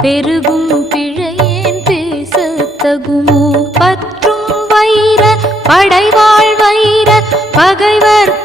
பெருகும் பிழையேன் பேசத்தகுமோ? பற்றும் வைர படைவாழ் வைர பகைவர்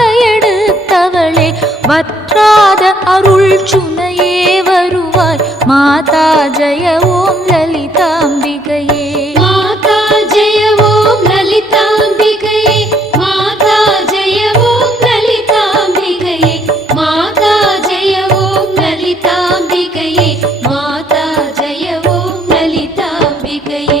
गई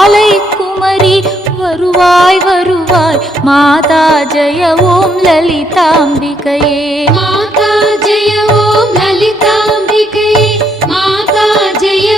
காலை குமரி வருவாய் வருவாய். மாதா ஜய ஓம் லலிதாம்பிகையே. மாதா ஜய ஓம் லலிதாம்பிகையே. மாதா ஜய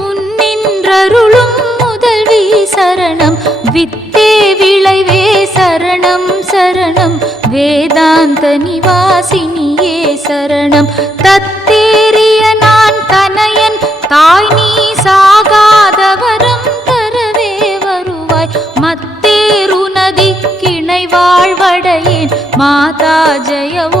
சரணம். வித்தே விளைவே சரணம் சரணம். வேதாந்த நிவாசினியே சரணம். தத்தேறிய நான் தனையன் தாய் நீ சாகாதவரம் தரவே வருவாய். மத்தேருநதி கிணை வாழ்வடையேன் மாதா ஜெயவோ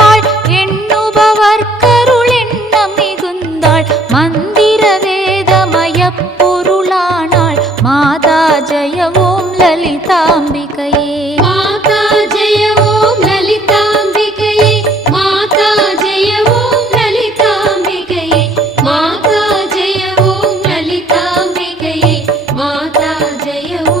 மந்திர வேதமய பொருளானாள் மாதா ஜய ஓம் லலிதாம்பிகையே. மாதா ஜய ஓம் லலிதாம்பிகையே மாதா ஜய ஓம் லலிதாம்பிகையே மாதா ஜய ஓம் லலிதாம்பிகையே மாதா ஜய ஓம்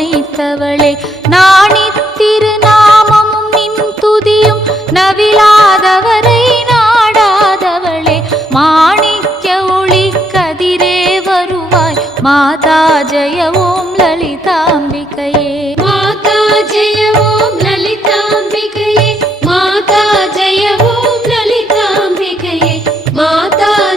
வைத்தவளே. நாணித்திரு நாமமும் நின் துதியும் நவிலாதவரை நாடாதவளே. மாணிக்க ஒளி கதிரே வருவாய். மாதா ஜெய லலிதாம்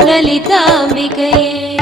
లలితాంబికయే.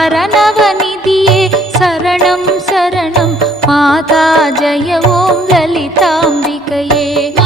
அரநவநிதியே சரணம் சரணம். மாதா ஜெய ஓம் லலிதாம்பிகையே.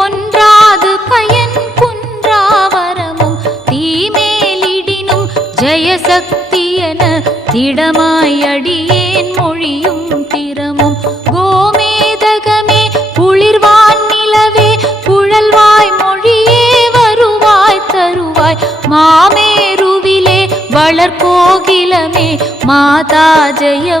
திடமாய் அடியேன் மொழியும் திறமும். கோமேதகமே குளிர்வான் நிலவே குழல்வாய் மொழியே வருவாய் தருவாய். மாமேருவிலே வளர்கோகிலமே மாதா ஜெய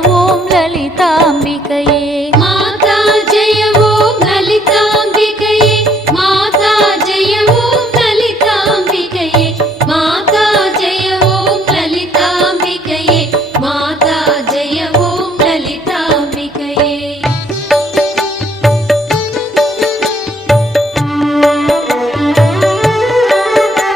லலிதாம்பிகையே.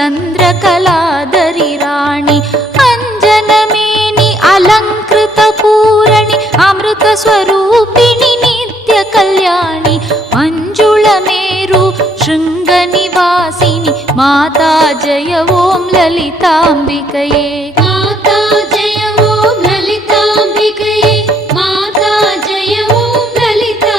चन्द्रकलादरिराणि अञ्जनमेनि अलङ्कृतपूरणि अमृतस्वरूपिणि नित्यकल्याणि मञ्जुळमेरु शृङ्गनिवासिनि माता जय ॐ ललिताम्बिकये।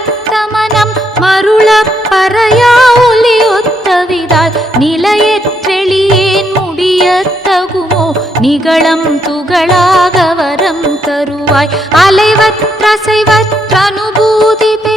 மறுத்த மனம் மருளப் பறையா ஒலி ஒத்தவிதால் நிலையற்றெளியேன் முடியத் தகுமோ? நிகழம் துகளாக வரம் தருவாய். அலைவற்றசைவற்ற அனுபூதி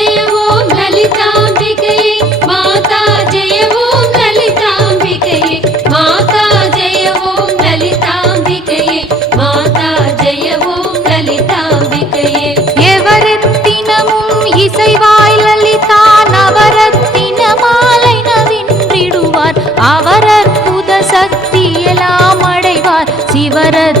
ಶಿವರತ್